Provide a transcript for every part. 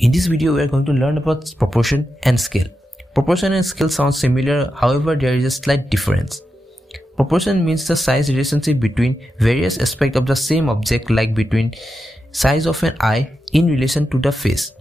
In this video, we are going to learn about proportion and scale. Proportion and scale sound similar, however, there is a slight difference. Proportion means the size relationship between various aspects of the same object like between size of an eye in relation to the face.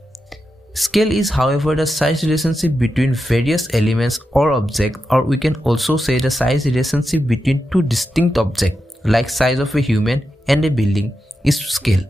Scale is however the size relationship between various elements or objects or we can also say the size relationship between two distinct objects like size of a human and a building is scale.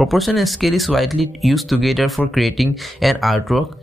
Proportion and scale is widely used together for creating an artwork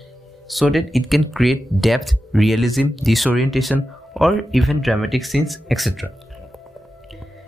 so that it can create depth, realism, disorientation or even dramatic scenes etc.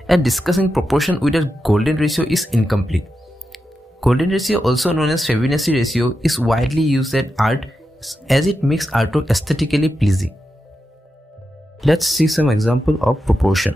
And discussing proportion with a golden ratio is incomplete. Golden ratio also known as Fibonacci ratio is widely used in art as it makes artwork aesthetically pleasing. Let's see some example of proportion.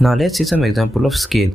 Now let's see some example of scale.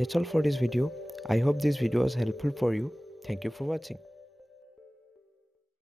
That's all for this video. I hope this video was helpful for you. Thank you for watching.